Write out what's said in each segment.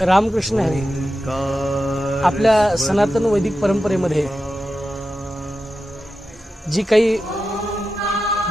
रामकृष्ण हरी. आपल्या सनातन वैदिक परंपरेमध्ये जी काही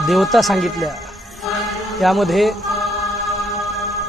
देवता सांगितल्या त्यामध्ये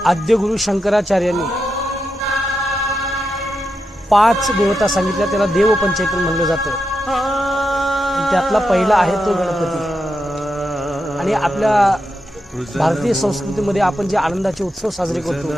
आद्यगुरु शंकराचार्यांनी पाच देवता सांगितल्या त्याला देव म्हणलं जातं. त्यातला पहिला आहे तो गणपती. आणि आपल्या भारतीय संस्कृतीमध्ये आपण जे आनंदाचे उत्सव साजरे करतो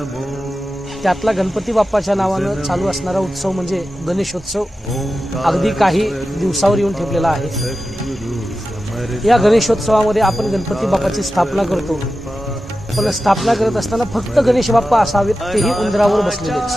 त्यातला गणपती बाप्पाच्या नावानं चालू असणारा उत्सव म्हणजे गणेशोत्सव. अगदी काही दिवसावर येऊन ठेपलेला आहे. या गणेशोत्सवामध्ये आपण गणपती बाप्पाची स्थापना करतो. पण स्थापना करत असताना फक्त गणेश बाप्पा असावेत तेही उंदरावर बसलेलेच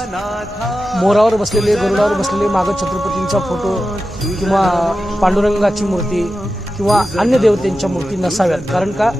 मोरावर बसलेले गरुडावर बसलेले मागं छत्रपतींचा फोटो किंवा पांडुरंगाची मूर्ती किंवा अन्य देवतेंच्या मूर्ती नसाव्यात. कारण का?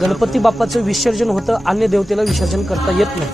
गणपती बाप्पाचं विसर्जन होतं अन्य देवतेला विसर्जन करता येत नाही.